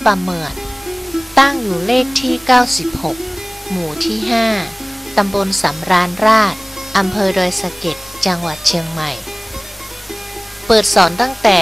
โรงเรียนบ้านป่าเหมือดตั้งอยู่เลขที่ 96 หมู่ที่ 5 ตำบลสำราญราชอำเภอดอยสะเก็ด จังหวัดเชียงใหม่ เปิดสอนตั้งแต่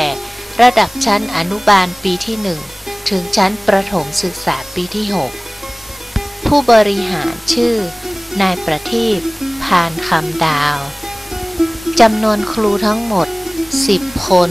ระดับชั้นอนุบาลปีที่ 1 ถึงชั้นประถมศึกษาปีที่ 6 ผู้บริหารชื่อ นายประทีปพานคำดาวจำนวนครูทั้งหมด 10 คน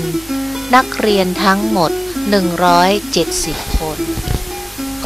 นักเรียนทั้งหมด 170 คน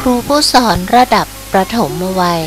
ครูผู้สอนระดับประถมวัย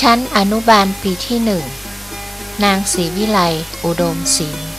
ชั้นอนุบาลปีที่หนึ่งนางศรีวิไลอุดมศิลป์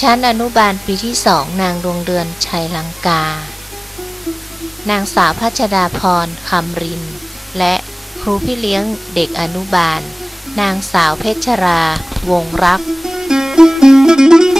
ชั้นอนุบาลปีที่สองนางดวงเดือนชัยลังกา นางสาวพัชดาพรคำริน และครูพี่เลี้ยงเด็กอนุบาล นางสาวเพชรราวงรักครูผู้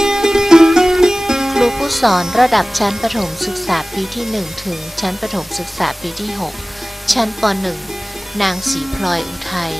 สอนระดับชั้นประถมศึกษาปีที่ 1 ถึงชั้นประถมศึกษาปีที่ 6 ชั้นป .1 นางศรีพลอยอุทัย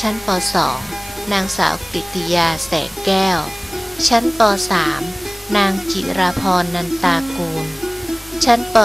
ชั้นป .2 นางสาวกฤติยาแสงแก้ว ชั้นป .3 นางจิราพรนันตากูล ชั้นป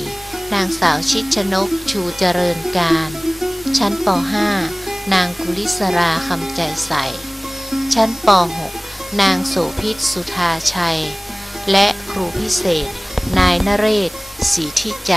.4 นางสาวชิดชนกชูเจริญการ ชั้นป .5 นางกุลิศราคำใจใส ชั้นป .6 นางโสพิษสุธาชัย และครูพิเศษ นายนเรศศรีที่ใจ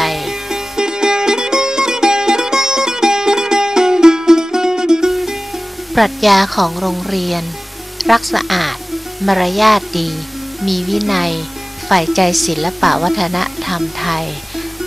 ปรัชญาของโรงเรียน รักสะอาด มารยาทดี มีวินัยใฝ่ใจศิลปะวัฒนธรรมไทย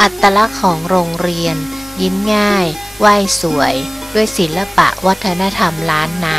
อัตลักษณ์ของโรงเรียน ยิ้มง่าย ไหวสวย ด้วยศิลปะวัฒนธรรมล้านนา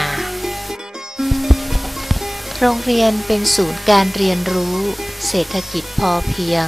โรงเรียนเป็นศูนย์การเรียนรู้ เศรษฐกิจพอเพียง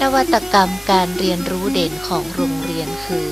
นวัตกรรมการเรียนรู้เด่นของโรงเรียนคือ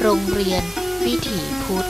โรงเรียนวิถีพุทธ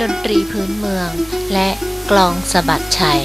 ดนตรีพื้นเมืองและ กลองสะบัดชัย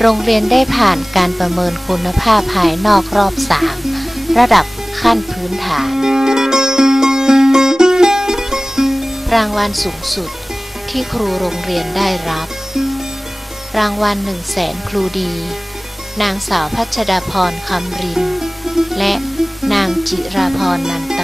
โรงเรียนได้ผ่านการประเมินคุณภาพภายนอกรอบ 3 ระดับขั้นพื้นฐาน รางวัลสูงสุดที่ครูโรงเรียนได้รับ รางวัลหนึ่งแสนครูดี นางสาวพัชดาพรคำริน และนางจิราพรนันต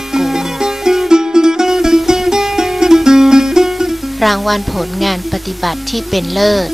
รางวัลผลงานปฏิบัติที่เป็นเลิศ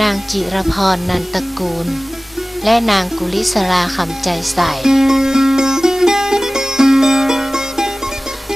นางจิรพรนันตกูล และนางกุลิศราคำใจใส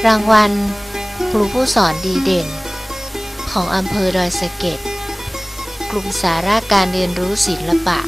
รางวัลครูผู้สอนดีเด่น ของอำเภอดอยสะเก็ด กลุ่มสาระการเรียนรู้ศิลปะ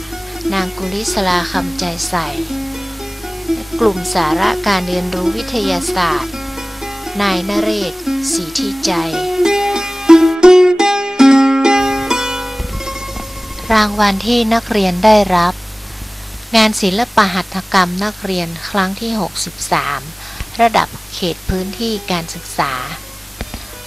นางกุลิศราคำใจใส กลุ่มสาระการเรียนรู้วิทยาศาสตร์ นายนเรศศรีที่ใจ รางวัลที่นักเรียนได้รับ งานศิลปหัตถกรรมนักเรียนครั้งที่ 63 ระดับเขตพื้นที่การศึกษา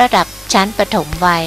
ระดับชั้นประถมวัย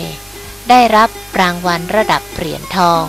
ได้รับรางวัลระดับเหรียญทอง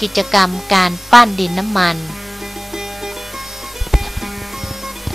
กิจกรรมการปั้นดินน้ำมัน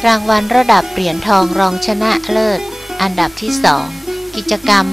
รางวัลระดับเหรียญทองรองชนะเลิศ อันดับที่สองกิจกรรม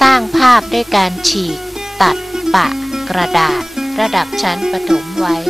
สร้างภาพด้วยการฉีก ตัด ปะ กระดาษ ระดับชั้นประถมวัย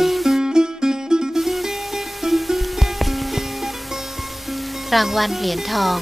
รางวัลเหรียญทอง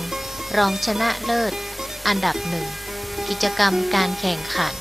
รองชนะเลิศ อันดับหนึ่งกิจกรรมการแข่งขัน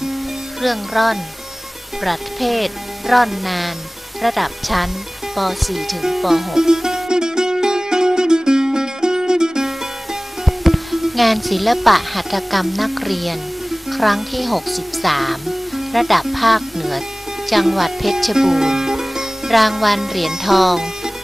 เครื่องร่อน ประเภท ร่อนนาน ระดับชั้นป .4 ถึงป .6 งานศิลปะหัตถกรรมนักเรียน ครั้งที่ 63 ระดับภาคเหนือ จังหวัดเพชรบูรณ์ รางวัลเหรียญทอง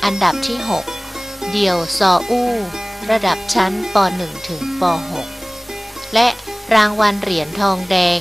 อันดับที่ 6 เดี่ยวซออู้ ระดับชั้นป .1 ถึงป .6 และรางวัลเหรียญทองแดง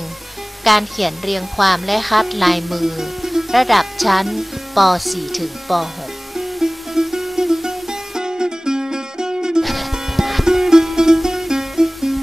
การเขียนเรียงความและคัดลายมือ ระดับชั้นป .4 ถึงป .6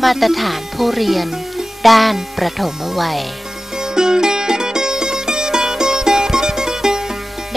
มาตรฐานผู้เรียน ด้านประถมวัย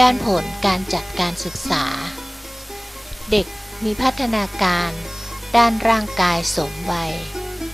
ด้านผลการจัดการศึกษา เด็กมีพัฒนาการ ด้านร่างกายสมวัย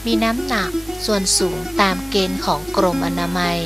มีน้ำหนักส่วนสูงตามเกณฑ์ของกรมอนามัย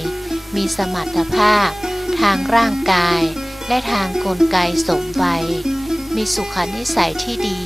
มีสมรรถภาพ ทางร่างกาย และทางกลไกสมวัย มีสุขนิสัยที่ดี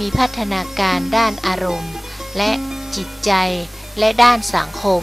มีพัฒนาการด้านอารมณ์ และจิตใจและด้านสังคม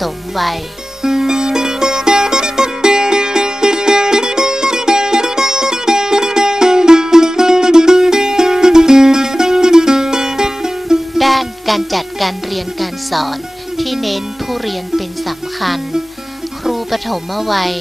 สมวัย ด้านการจัดการเรียนการสอนที่เน้นผู้เรียนเป็นสำคัญ ครูปฐมวัย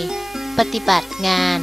ปฏิบัติงาน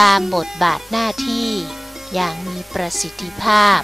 ตามบทบาทหน้าที่ อย่างมีประสิทธิภาพ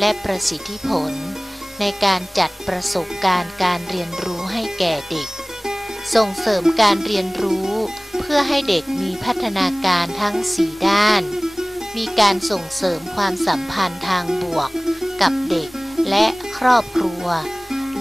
และประสิทธิผล ในการจัดประสบการณ์การเรียนรู้ให้แก่เด็ก ส่งเสริมการเรียนรู้ เพื่อให้เด็กมีพัฒนาการทั้งสี่ด้าน มีการส่งเสริมความสัมพันธ์ทางบวก กับเด็กและครอบครัว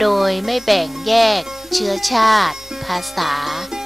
โดยไม่แบ่งแยก เชื้อชาติ ภาษา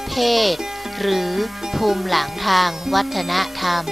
เพศ หรือภูมิหลังทางวัฒนธรรม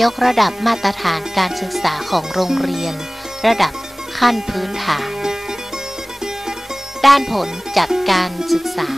ยกระดับมาตรฐานการศึกษาของโรงเรียน ระดับขั้นพื้นฐาน ด้านผลจัดการศึกษา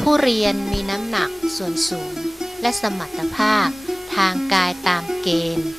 ผู้เรียนมีน้ำหนักส่วนสูง และสมรรถภาพ ทางกายตามเกณฑ์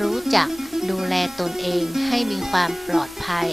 รู้จักดูแลตนเองให้มีความปลอดภัย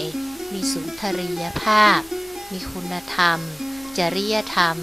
มีสุนทรียภาพ มีคุณธรรม จริยธรรม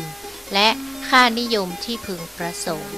และค่านิยมที่พึงประสงค์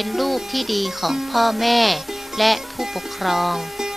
เป็นลูกที่ดีของพ่อแม่ และผู้ปกครอง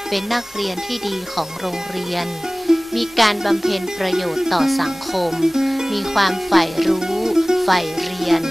เป็นนักเรียนที่ดีของโรงเรียน มีการบำเพ็ญประโยชน์ต่อสังคม มีความใฝ่รู้ใฝ่เรียน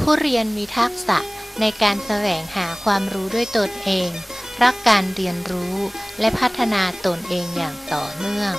ผู้เรียนมีทักษะ ในการแสวงหาความรู้ด้วยตนเอง รักการเรียนรู้และพัฒนาตนเองอย่างต่อเนื่อง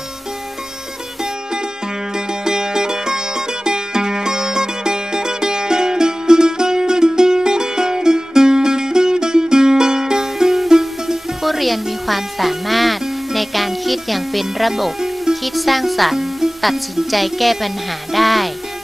ผู้เรียนมีความสามารถในการคิดอย่างเป็นระบบ คิดสร้างสรรค์ ตัดสินใจแก้ปัญหาได้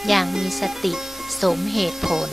อย่างมีสติ สมเหตุผล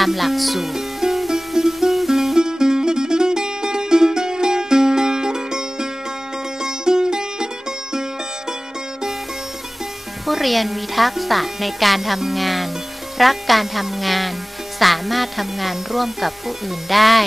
ามหลักสูตร ผู้เรียนมีทักษะในการทำงาน รักการทำงาน สามารถทำงานร่วมกับผู้อื่นได้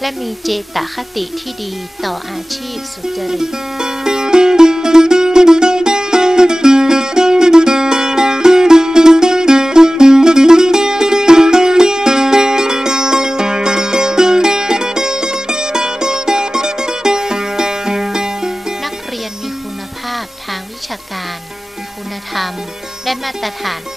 และมีเจตคติที่ดีต่ออาชีพสุจริต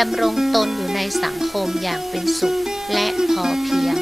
ดำรงตนอยู่ในสังคมอย่างเป็นสุขและพอเพียง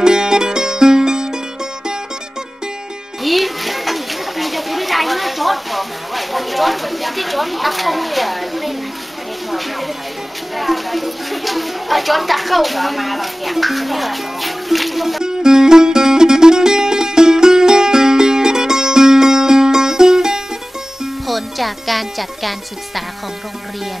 การจัดการศึกษาของโรงเรียน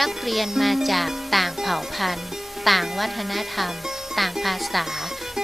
นักเรียนมาจากต่างเผ่าพันธุ์ ต่างวัฒนธรรม ต่างภาษา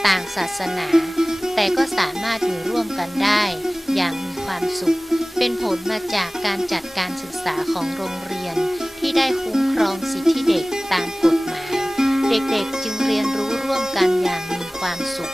ต่างศาสนา แต่ก็สามารถอยู่ร่วมกันได้ อย่างมีความสุข เป็นผลมาจากการจัดการศึกษาของโรงเรียน ที่ได้คุ้มครองสิทธิเด็กตามกฎหมาย เด็กๆจึงเรียนรู้ร่วมกันอย่างมีความสุข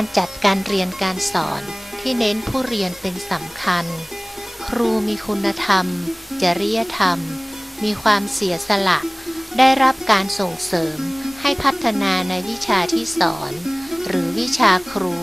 การจัดการเรียนการสอนที่เน้นผู้เรียนเป็นสำคัญ ครูมีคุณธรรม จริยธรรม มีความเสียสละ ได้รับการส่งเสริมให้พัฒนาในวิชาที่สอน หรือวิชาครู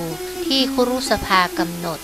ที่ครุสภากำหนด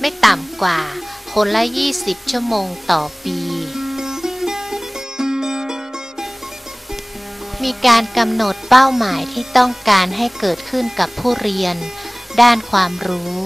ไม่ต่ำกว่าคนละ 20 ชั่วโมงต่อปี มีการกำหนดเป้าหมายที่ต้องการให้เกิดขึ้นกับผู้เรียน ด้านความรู้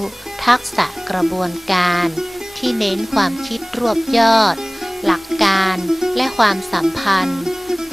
ทักษะกระบวนการ ที่เน้นความคิดรวบยอด หลักการและความสัมพันธ์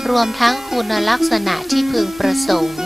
รวมทั้งคุณลักษณะที่พึงประสงค์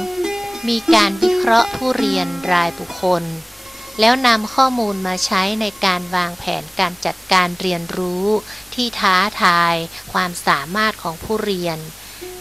มีการวิเคราะห์ผู้เรียนรายบุคคล แล้วนำข้อมูลมาใช้ในการวางแผนการจัดการเรียนรู้ ที่ท้าทาย ความสามารถของผู้เรียน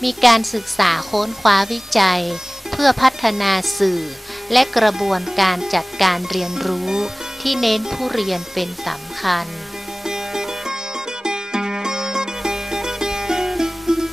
มีการศึกษาค้นคว้าวิจัย เพื่อพัฒนาสื่อ และกระบวนการจัดการเรียนรู้ที่เน้นผู้เรียนเป็นสำคัญ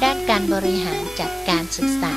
ด้านการบริหารจัดการศึกษา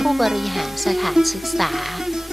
ผู้บริหารสถานศึกษา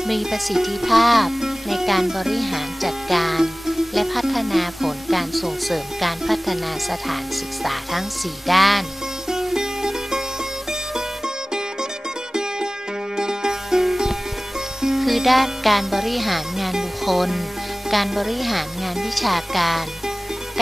มีประสิทธิภาพในการบริหารจัดการ และพัฒนาผลการส่งเสริมการพัฒนาสถานศึกษาทั้ง 4 ด้าน ด้านการบริหารงานบุคคล การบริหารงานวิชาการ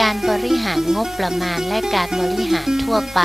การบริหารงบประมาณและการบริหารทั่วไป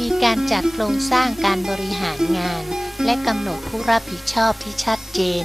มีการจัดโครงสร้างการบริหารงาน และกำหนดผู้รับผิดชอบที่ชัดเจน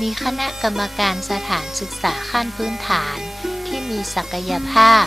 มีคณะกรรมการสถานศึกษาขั้นพื้นฐานที่มีศักยภาพ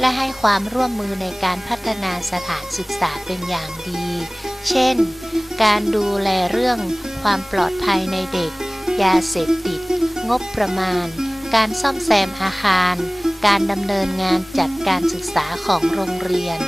และให้ความร่วมมือในการพัฒนาสถานศึกษาเป็นอย่างดี เช่น การดูแลเรื่องความปลอดภัยในเด็ก ยาเสพติด งบประมาณ การซ่อมแซมอาคาร การดำเนินงานจัดการศึกษาของโรงเรียน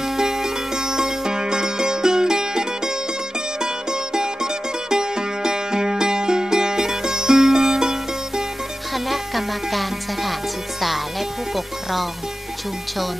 คณะกรรมการสถานศึกษาและผู้ปกครอง ชุมชน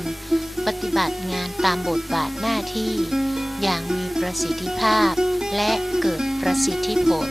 ปฏิบัติงานตามบทบาทหน้าที่ อย่างมีประสิทธิภาพ และเกิดประสิทธิผล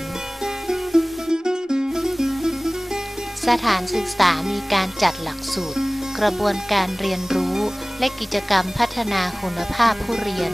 สถานศึกษามีการจัดหลักสูตร กระบวนการเรียนรู้และกิจกรรมพัฒนาคุณภาพผู้เรียน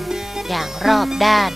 อย่างรอบด้าน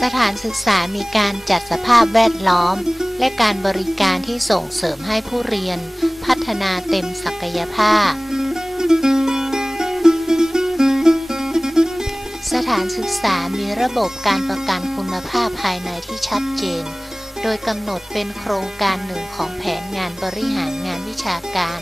สถานศึกษามีการจัดสภาพแวดล้อม และการบริการที่ส่งเสริมให้ผู้เรียน พัฒนาเต็มศักยภาพ สถานศึกษามีระบบการประกันคุณภาพภายในที่ชัดเจน โดยกำหนดเป็นโครงการหนึ่งของแผนงานบริหารงานวิชาการ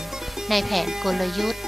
ในแผนกลยุทธ์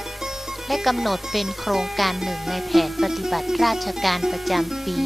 และกำหนดเป็นโครงการหนึ่งในแผนปฏิบัติราชการประจำปี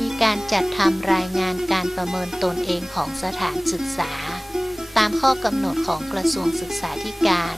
มีการจัดทำรายงานการประเมินตนเองของสถานศึกษา ตามข้อกำหนดของกระทรวงศึกษาธิการ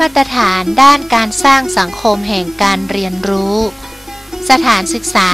มาตรฐานด้านการสร้างสังคมแห่งการเรียนรู้ สถานศึกษา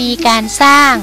มีการสร้าง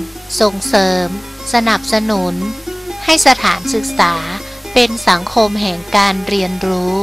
ส่งเสริม สนับสนุน ให้สถานศึกษาเป็นสังคมแห่งการเรียนรู้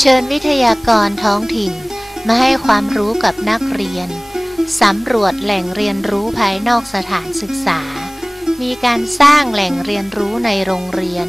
เชิญวิทยากรท้องถิ่น มาให้ความรู้กับนักเรียน สำรวจแหล่งเรียนรู้ภายนอกสถานศึกษา มีการสร้างแหล่งเรียนรู้ในโรงเรียน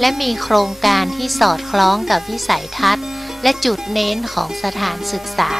และมีโครงการที่สอดคล้องกับวิสัยทัศน์ และจุดเน้นของสถานศึกษา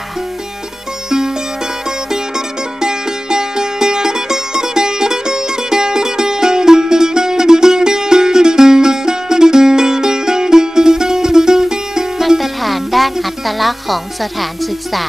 มาตรฐานด้านอัตลักษณ์ของสถานศึกษา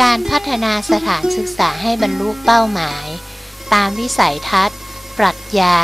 การพัฒนาสถานศึกษาให้บรรลุเป้าหมาย ตามวิสัยทัศน์ ปรัชญา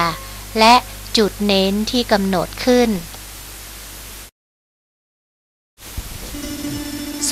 และจุดเน้นที่กำหนดขึ้น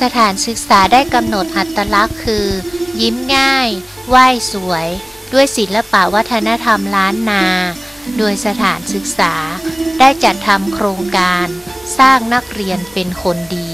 สถานศึกษาได้กำหนดอัตลักษณ์คือ ยิ้มง่าย ไหว้สวย ด้วยศิลปะวัฒนธรรมล้านนา โดยสถานศึกษาได้จัดทำโครงการ สร้างนักเรียนเป็นคนดี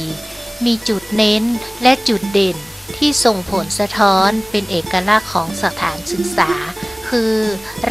มีจุดเน้นและจุดเด่นที่ส่งผลสะท้อนเป็นเอกลักษณ์ของสถานศึกษา คือ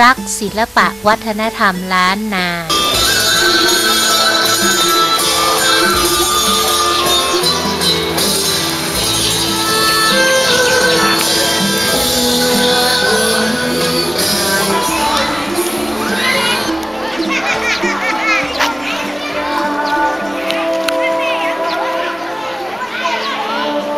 รักศิลปะวัฒนธรรมล้านนามา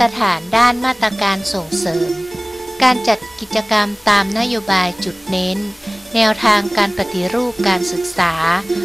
ตรฐานด้านมาตรการส่งเสริม การจัดกิจกรรมตามนโยบายจุดเน้น แนวทางการปฏิรูปการศึกษา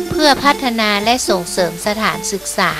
เพื่อพัฒนาและส่งเสริมสถานศึกษา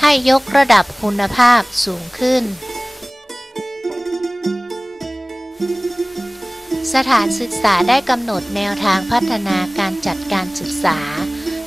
ให้ยกระดับคุณภาพสูงขึ้น สถานศึกษาได้กำหนดแนวทางพัฒนาการจัดการศึกษา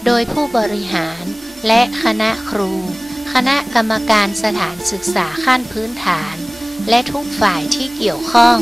โดยผู้บริหารและคณะครู คณะกรรมการสถานศึกษาขั้นพื้นฐาน และทุกฝ่ายที่เกี่ยวข้อง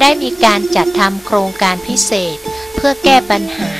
ได้มีการจัดทำโครงการพิเศษ เพื่อแก้ปัญหา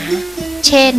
เช่น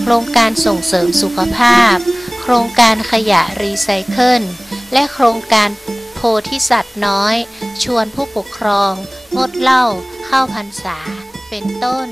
โครงการส่งเสริมสุขภาพ โครงการขยะรีไซเคิล และโครงการโพธิสัตว์น้อย ชวนผู้ปกครอง งดเหล้าเข้าพรรษา เป็นต้น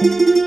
Thank you.